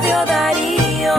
Darío.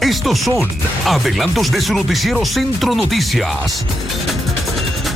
Estos son adelantos de su noticiero Centro Noticias.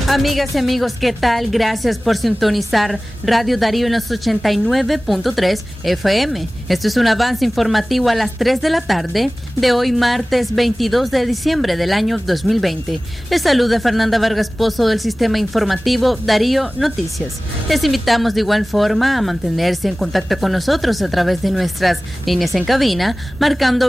Amigas y amigos, ¿qué tal? Gracias por sintonizar Radio Darío en los 89.3 FM. Esto es un avance informativo a las 3 de la tarde de hoy, martes 22 de diciembre del año 2020. Les saluda Fernanda Vargas Pozo del Sistema Informativo Darío Noticias. Les invitamos de igual forma a mantenerse en contacto con nosotros a través de nuestras líneas en cabina, marcando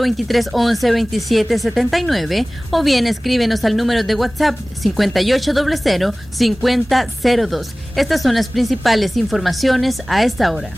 23 11 27 79 o bien escríbenos al número de WhatsApp 5800 5002. Estas son las principales informaciones a esta hora.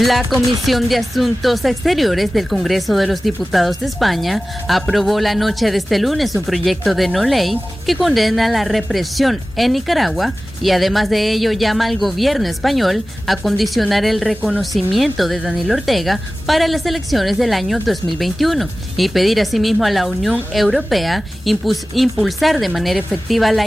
La Comisión de Asuntos Exteriores del Congreso de los Diputados de España aprobó la noche de este lunes un proyecto de no ley que condena la represión en Nicaragua y además de ello llama al gobierno español a condicionar el reconocimiento de Daniel Ortega para las elecciones del año 2021 y pedir asimismo a la Unión Europea impulsar de manera efectiva la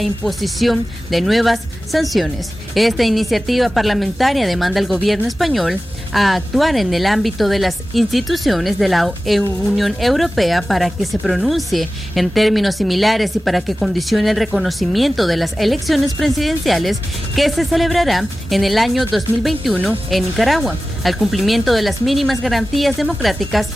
imposición de nuevas sanciones. Esta iniciativa parlamentaria demanda al gobierno español a actuar en el ámbito de las instituciones de la Unión Europea para que se pronuncie en términos similares y para que condicione el reconocimiento de las elecciones presidenciales que se celebrará en el año 2021 en Nicaragua, al cumplimiento de las mínimas garantías democráticas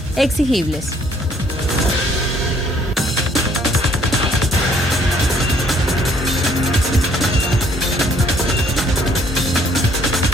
exigibles.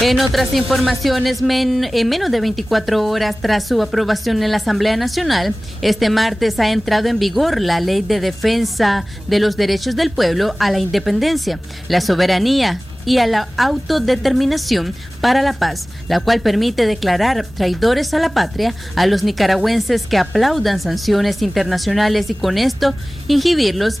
En otras informaciones, en menos de 24 horas tras su aprobación en la Asamblea Nacional, este martes ha entrado en vigor la Ley de Defensa de los Derechos del Pueblo a la Independencia, la Soberanía y a la autodeterminación para la paz, la cual permite declarar traidores a la patria a los nicaragüenses que aplaudan sanciones internacionales y con esto inhibirlos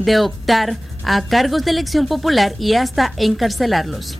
de optar a cargos de elección popular y hasta encarcelarlos.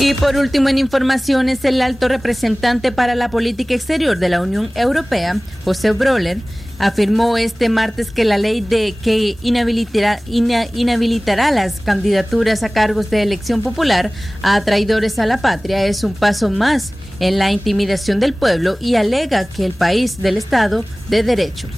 Y por último, en informaciones, el alto representante para la política exterior de la Unión Europea, José Broller, afirmó este martes que la ley de que inhabilitará, inhabilitará las candidaturas a cargos de elección popular a traidores a la patria es un paso más en la intimidación del pueblo y alega que el país del Estado de Derecho.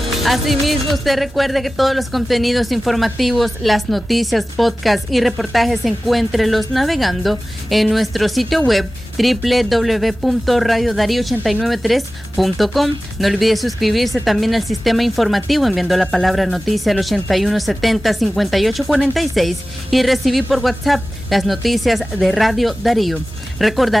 Asimismo, usted recuerde que todos los contenidos informativos, las noticias, podcasts y reportajes encuéntrelos navegando en nuestro sitio web www.radiodarío893.com. No olvide suscribirse también al sistema informativo enviando la palabra noticia al 8170-5846 y recibir por WhatsApp las noticias de Radio Darío. Recuerda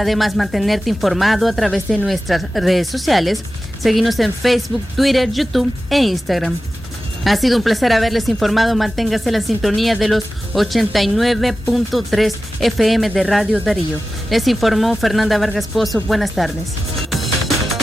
además mantenerte informado a través de nuestras redes sociales. Seguimos en Facebook, Twitter, YouTube e Instagram. Ha sido un placer haberles informado. Manténgase en la sintonía de los 89.3 FM de Radio Darío. Les informó Fernanda Vargas Pozo. Buenas tardes.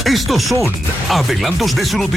Estos son adelantos de su